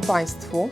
Państwu.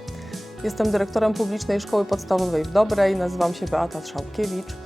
Jestem dyrektorem publicznej szkoły podstawowej w Dobrej, nazywam się Beata Trzałkiewicz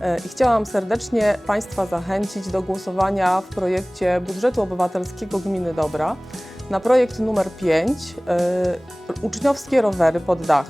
e, i chciałam serdecznie Państwa zachęcić do głosowania w projekcie budżetu obywatelskiego Gminy Dobra na projekt numer 5 uczniowskie rowery pod dach.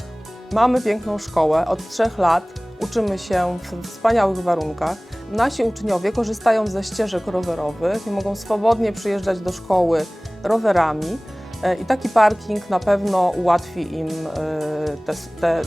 Mamy piękną szkołę, od trzech lat uczymy się w wspaniałych warunkach. Nasi uczniowie korzystają ze ścieżek rowerowych i mogą swobodnie przyjeżdżać do szkoły rowerami. E, I taki parking na pewno ułatwi im e, te, te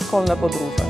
szkolne podróże.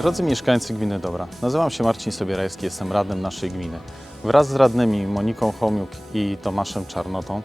Drodzy mieszkańcy gminy Dobra, nazywam się Marcin Sobierajski, jestem radnym naszej gminy. Wraz z radnymi Moniką Chomiuk i Tomaszem Czarnotą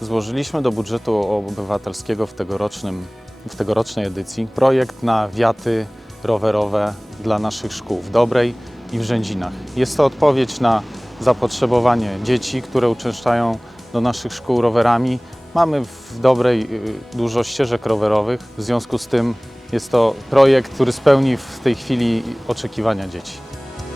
złożyliśmy do budżetu obywatelskiego w, tegorocznym, w tegorocznej edycji projekt na wiaty rowerowe dla naszych szkół w Dobrej i w Rzędzinach. Jest to odpowiedź na zapotrzebowanie dzieci, które uczęszczają do naszych szkół rowerami. Mamy w Dobrej y, dużo ścieżek rowerowych, w związku z tym jest to projekt, który spełni w tej chwili oczekiwania dzieci.